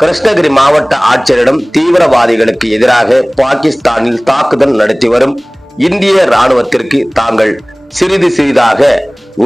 கிருஷ்ணகிரி மாவட்ட ஆட்சியரிடம் தீவிரவாதிகளுக்கு எதிராக பாகிஸ்தானில் தாக்குதல் நடத்தி வரும் இந்திய ராணுவத்திற்கு தாங்கள் சிறிது சிறிதாக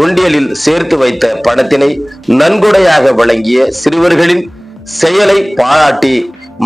உண்டியலில் சேர்த்து வைத்த பணத்தினை நன்கொடையாக வழங்கிய சிறுவர்களின் செயலை பாராட்டி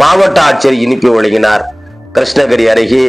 மாவட்ட ஆட்சியர் இனிப்பு வழங்கினார். கிருஷ்ணகிரி அருகே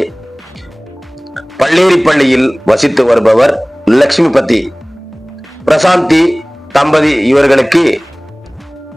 பள்ளேரிப்பள்ளியில் வசித்து வருபவர் லட்சுமிபதி. பிரசாந்தி தம்பதி இவர்களுக்கு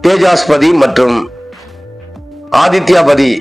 தேஜாஸ்பதி மற்றும் ஆதித்யாபதி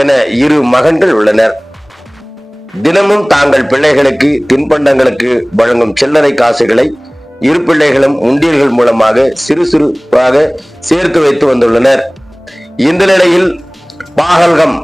என இரு மகன்கள் உள்ளனர். தினமும் தாங்கள் பிள்ளைகளுக்கு தின்பண்டங்களுக்கு வழங்கும் சில்லறை காசுகளை இரு பிள்ளைகளும் உண்டியல்கள் மூலமாக சிறு சிறுவாக சேர்த்து வைத்து வந்துள்ளனர். இந்த நிலையில் பாகல்கம்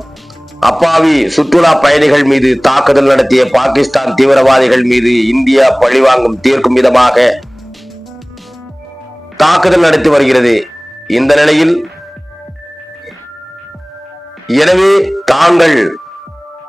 அப்பாவி சுற்றுலா பயணிகள் மீது தாக்குதல் நடத்திய பாகிஸ்தான் தீவிரவாதிகள் மீது இந்தியா பழிவாங்கும் தீர்க்கும் விதமாக தாக்குதல் நடத்தி வருகிறது. இந்த நிலையில் எனவே தாங்கள்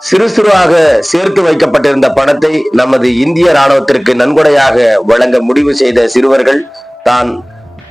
சிறு சிறுவாக சேர்த்து வைக்கப்பட்டிருந்த பணத்தை நமது இந்திய ராணுவத்திற்கு நன்கொடையாக வழங்க முடிவு செய்த சிறுவர்கள் தான்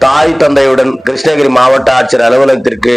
தாய் தந்தையுடன் கிருஷ்ணகிரி மாவட்ட ஆட்சியர் அலுவலகத்திற்கு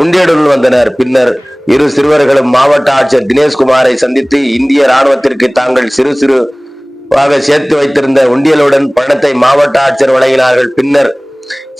உண்டியடுள் வந்தனர். பின்னர் இரு சிறுவர்களும் மாவட்ட ஆட்சியர் தினேஷ்குமாரை சந்தித்து இந்திய ராணுவத்திற்கு தாங்கள் சிறு சிறு சேர்த்து வைத்திருந்த உண்டியலுடன் பணத்தை மாவட்ட ஆட்சியர் வழங்கினார்கள். பின்னர்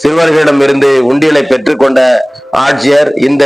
சிறுவர்களிடம் இருந்து உண்டியலை பெற்றுக்கொண்ட ஆட்சியர் இந்த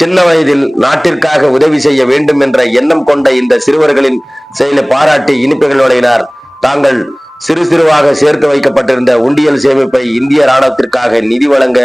சின்ன வயதில் நாட்டிற்காக உதவி செய்ய வேண்டும் என்ற எண்ணம் கொண்ட இந்த சிறுவர்களின் செயலை பாராட்டி இனிப்புகள் வழங்கினார். தாங்கள் சிறு சிறுவாக சேர்த்து வைக்கப்பட்டிருந்த உண்டியல் சேமிப்பை இந்திய ராணுவத்திற்காக நிதி வழங்க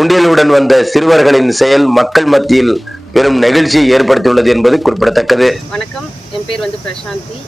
உண்டியலுடன் வந்த சிறுவர்களின் செயல் மக்கள் மத்தியில் பெரும் நெகிழ்ச்சியை ஏற்படுத்தியுள்ளது என்பது குறிப்பிடத்தக்கது. வணக்கம். என் பேர் வந்து பிரசாந்தி.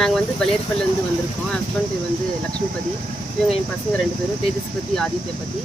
நாங்கள் வந்து பலேர்பல்லேருந்து வந்திருக்கோம். ஹஸ்பண்ட் பேர் வந்து லக்ஷ்மிபதி. இவங்க என் பசங்க ரெண்டு பேரும் தேஜஸ்பதி ஆதித்யபதி.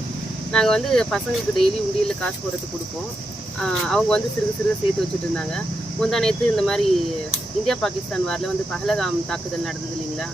நாங்கள் வந்து பசங்களுக்கு டெய்லி உண்டியலில் காசு போடுறதுக்கு கொடுப்போம். அவங்க வந்து சிறுக சிறுக சேர்த்து வச்சுட்டு இருந்தாங்க. முந்தா நேற்று இந்த மாதிரி இந்தியா பாகிஸ்தான் வாரில் வந்து பஹலகாம் தாக்குதல் நடந்தது இல்லைங்களா?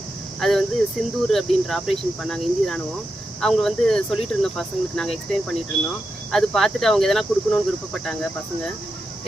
அது வந்து சிந்தூர் அப்படின்ற ஆப்ரேஷன் பண்ணாங்க இந்திய ராணுவம். அவங்க வந்து சொல்லிட்டு இருந்தோம் பசங்களுக்கு நாங்கள் எக்ஸ்பிளைன் பண்ணிட்டு இருந்தோம். அது பார்த்துட்டு அவங்க எதனா கொடுக்கணும்னு விருப்பப்பட்டாங்க பசங்க.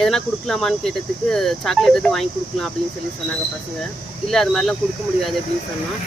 எதனா கொடுக்கலாமான்னு கேட்டதுக்கு சாக்லேட் எதுவும் வாங்கி கொடுக்கலாம் அப்படின்னு சொல்லி சொன்னாங்க பசங்க. இல்லை அது மாதிரிலாம் கொடுக்க முடியாது அப்படின்னு சொன்னோம்.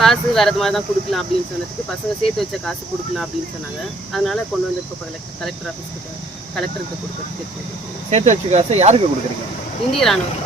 காசு வேறு மாதிரி தான் கொடுக்கலாம் அப்படின்னு சொன்னதுக்கு பசங்க சேர்த்து வச்ச காசு கொடுக்கலாம் அப்படின்னு சொன்னாங்க. அதனால கொண்டு வந்து இப்போ கலெக்டர் கலெக்டர் ஆஃபீஸ் கிட்ட கலெக்டருக்கு கொடுக்குறதுக்கு சேர்த்து வச்சு காசை யாருக்கு கொடுக்குறீங்க? இந்திய ராணுவம்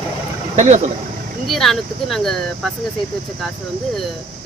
தெளிவாக சொல்லுங்க. இந்திய ராணுவத்துக்கு நாங்கள் பசங்க சேர்த்து வச்ச காசை வந்து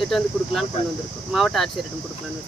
எட்டு வந்து கொடுக்கலான்னு கொண்டு வந்திருக்கோம். மாவட்ட ஆட்சியரிடம் கொடுக்கலான்னு